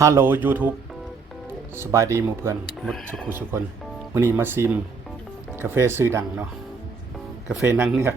ฮัลโหล YouTube สบายดีหมู่เพื่อนหมดสุขุสุคนวันนี้มาซิม กาแฟซื้อดังเนาะกาแฟนางเงือก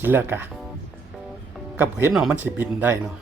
กินแล้วกะกับเห็นเนาะมันสิบินได้เนาะ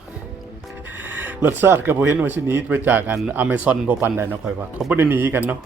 รสชาติกับเห็นว่าสินี้ไปจากอันอเมซอนโบปันได้เนาะค่อยว่าเขาบ่ได้หนีกันเนาะ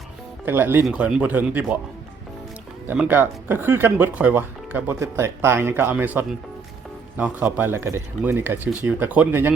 จังแหละลิ้นข่อยมันบ่ถึงที่บ่แต่มันก็ก็คือกันเบิดข่อยว่าก็บ่ได้แตกต่างหยังกับอเมซอนเนาะเข้าไปแล้วก็เด้มื้อนี้ก็ชิวๆแต่คนก็ยัง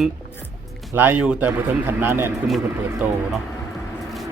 ลายอยู่แต่บ่ถึงขันน้าแน่นคือมือเพิ่นเปิดโตเนาะ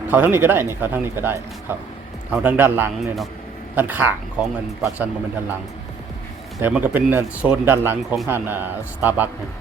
เขาทั้งนี้ก็ได้นี่เขาทั้งนี้ก็ได้ครับเอาทั้งด้านหลังเนี่ยเนาะด้านข้างของเงินปัดซันบ่แม่นด้านหลัง แต่มันก็เป็นโซนด้านหลังของห้านอ่า Starbucks เนี่ย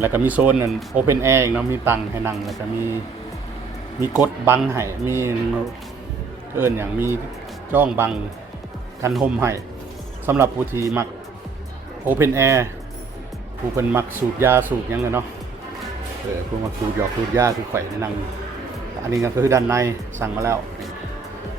แล้วก็มีโซนนั่น Open Air อีกเนาะมีตังให้นั่งแล้วก็มีมีกดบังให้มีเอิ้นอย่างมีจ้องบังกันห่มให้สำหรับผู้ที่มัก Open Air ผู้เป็นมักสูบยาสูบยังไงเนาะ เออผู้มักสูหยอกสูบยาคือไข่ในนั่งอันนี้ก็คือด้านในสั่งมาแล้ว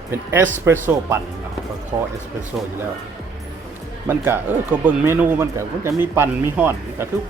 เป็นเอสเปรสโซ่ปั่นนะคอเอสเปรสโซ่อยู่แล้ว มันก็เออก็เบิ่งเมนูมันก็มันจะมีปั่นมีห้อนก็คือ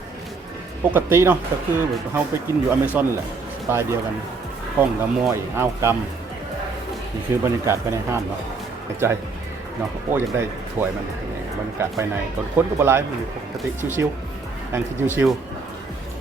ปกติเนาะก็คือแบบเฮาไปกินอยู่อเมซอนแหละสไตล์เดียวกันกล้องกับมอยอ้าวกำนี่คือบรรยากาศภายในห้างเนาะกระจเนาะโอ้ยากได้ถ้วยมันบรรยากาศภายในคนคนก็บ่หลายมันปกติชิวๆนั่งกินชิวๆ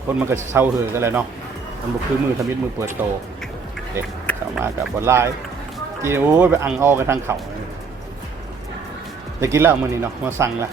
คนมันก็เช่าเหือกันเลยเนาะมันบ่คือมือทมิดมือเปิดโตเด็กเข้ามากับบอลไลน์กินโอ้ยไปอังออกันทางเขาแต่กินแล้วมื้อนี้เนาะมาสั่งละ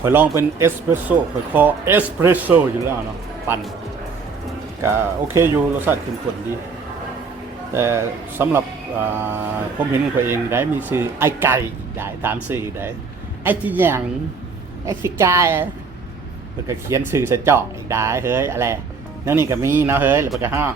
ข่อยลองเป็นเอสเปรสโซ่ข่อยคอเอสเปรสโซ่อยู่แล้วเนาะปั่นก็โอเคอยู่รสชาติเข้มข้นดี แต่สำหรับผมเห็นของตัวเองได้มีซื้อไอไก่ได้ถามซื้อได้ไอ้ที่หยังไอสิกาย อะแล้วก็เขียนสื่อใส่จอกอีกได้เฮ้ยอะไรนั่นนี่ก็มีเนาะเฮ้ยหรือไปกระห้าง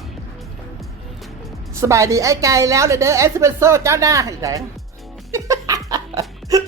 สบายดีไอ้ไก่แล้วเด้อเอสเปรสโซ่เจ้าหน้าอีกไหน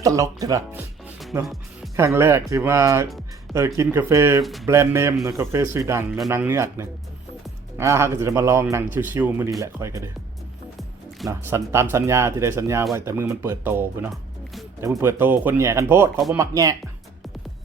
ตลกจังนะเนาะครั้งแรกที่มาเออกินกาแฟแบรนด์เนมเนาะกาแฟซื้อดังเนาะนางเงือกเนี่ยอ่าก็จะได้มาลองนั่งชิวๆมื้อนี้แหละค่อยก็เด้อเนาะสัญตามสัญญาที่ได้สัญญาไว้แต่มือมันเปิดโตไปเนาะแต่มือเปิดโตคนแหย่กันโพดเขาบ่มักแหย่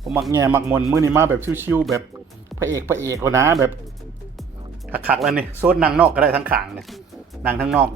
ผมมักแง่มักมนมื้อนี้มาแบบชิวๆแบบพระเอกพระเอกคนนะแบบขักๆแล้วนี่โซนนางนอกก็ได้ทั้งขางเนี่ยนางทั้งนอก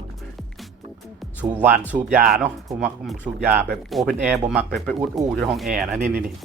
สูบหวานสูบยาเนาะผมมักผมมักสูบยาแบบโอเพนแอร์ผมมักไปไปอุดอู้อยู่ในห้องแอร์นะนี่นี่นี่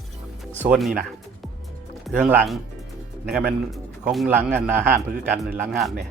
โซนนี้นะเรื่องหลังนี่ก็เป็นของหลังอันอาหารเพื่อกันหลังอาหารเนี่ย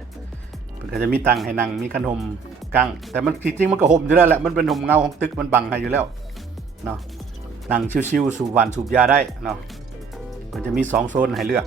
เพิ่นก็จะมีตังให้นั่งมีขนมกั้งแต่มันจริงๆมันก็ห่มอยู่แล้วแหละมันเป็นห่มเงาของตึกมันบังให้อยู่แล้วเนาะ นั่งชิวๆสูบหวานสูบยาได้เนาะมันจะมีสองโซนให้เลือก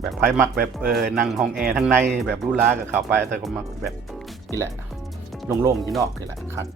แบบไพ่มักแบบเออนั่งห้องแอร์ทั้งในแบบรู้ล้ากับข้าวไปแต่ก็มักแบบนี่แหละโล่งๆที่นอกนี่แหละคัน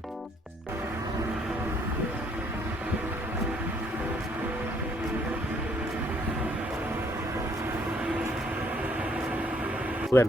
เพื่อน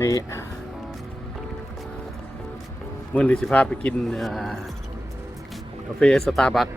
นี่มื่อนี้สิพาไปกินเออ กาแฟสตาร์บัค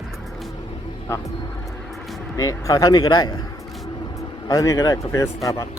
เนาะนี่เขาทางนี้ก็ได้เขาทางนี้ก็ได้กาแฟสตาร์บัค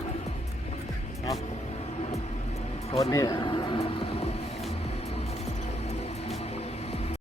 เนาะโซนนี้